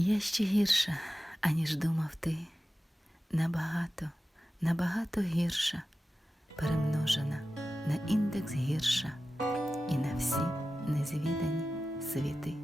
Я ще гірша, аніж думав ти, набагато, набагато гірша, перемножена на індекс гірша і на всі незвідані світи.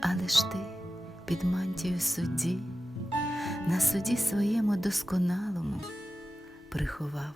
Але ж ти під мантією судді, на суді своєму досконалому приховав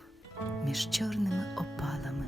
між чорними опалами,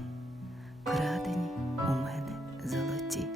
крадені у мене золоті,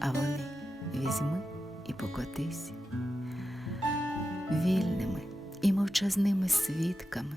а вони візьми і покотись вільними і мовчазними свідками,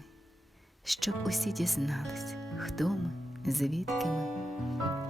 щоб усі дізнались, хто ми, звідки ми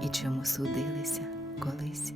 і чому судилися колись.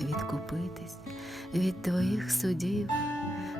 Відкупитись від твоїх судів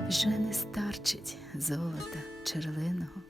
вже не старчить золота черленого,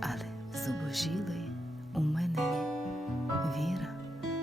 але зубожілої у мене є віра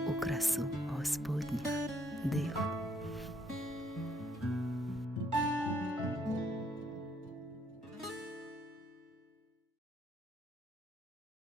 у красу Господніх див.